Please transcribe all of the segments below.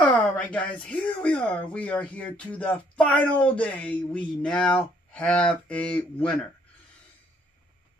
Alright guys, here we are. We are here to the final day. We now have a winner.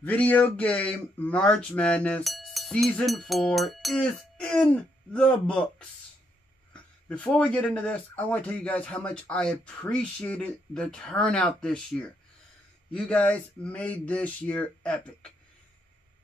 Video game March Madness Season 4 is in the books. Before we get into this, I want to tell you guys how much I appreciated the turnout this year. You guys made this year epic.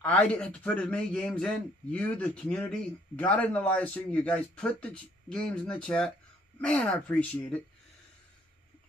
I didn't have to put as many games in. You, the community, got it in the live stream. You guys put the games in the chat. Man, I appreciate it.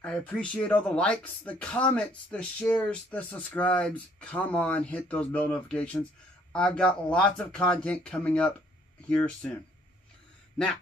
I appreciate all the likes, the comments, the shares, the subscribes. Come on, hit those bell notifications. I've got lots of content coming up here soon. Now,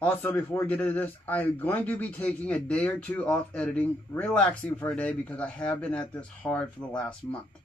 also, before we get into this, I'm going to be taking a day or two off editing, relaxing for a day because I have been at this hard for the last month.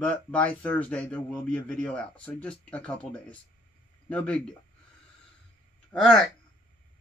But by Thursday, there will be a video out. So just a couple days. No big deal. All right.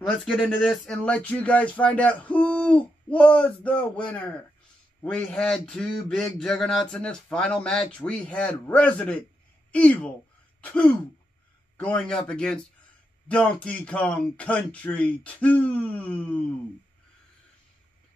Let's get into this and let you guys find out who was the winner. We had two big juggernauts in this final match. We had Resident Evil 2 going up against Donkey Kong Country 2.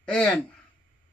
And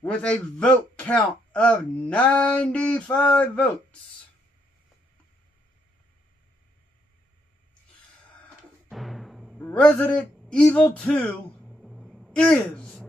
with a vote count of 95 votes. Resident Evil 2 is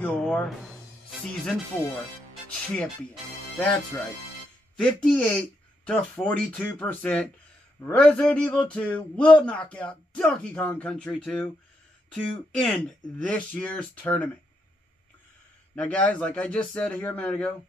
your Season 4 champion. That's right. 58 to 42%. Resident Evil 2 will knock out Donkey Kong Country 2 to end this year's tournament. Now, guys, like I just said here a minute ago,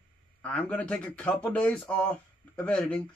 I'm going to take a couple days off of editing.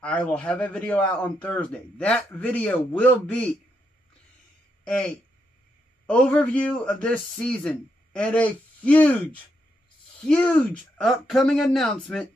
I will have a video out on Thursday. That video will be a overview of this season and a huge, huge upcoming announcement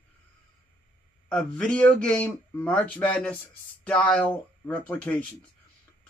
of video game March Madness style replications.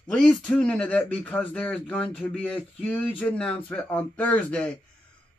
Please tune into that because there is going to be a huge announcement on Thursday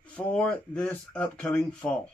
for this upcoming fall.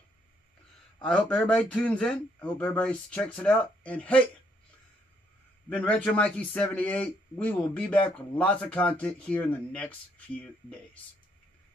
I hope everybody tunes in. I hope everybody checks it out. And hey, been Retro Mikey 78. We will be back with lots of content here in the next few days.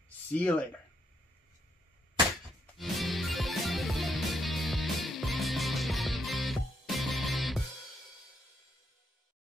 See you later.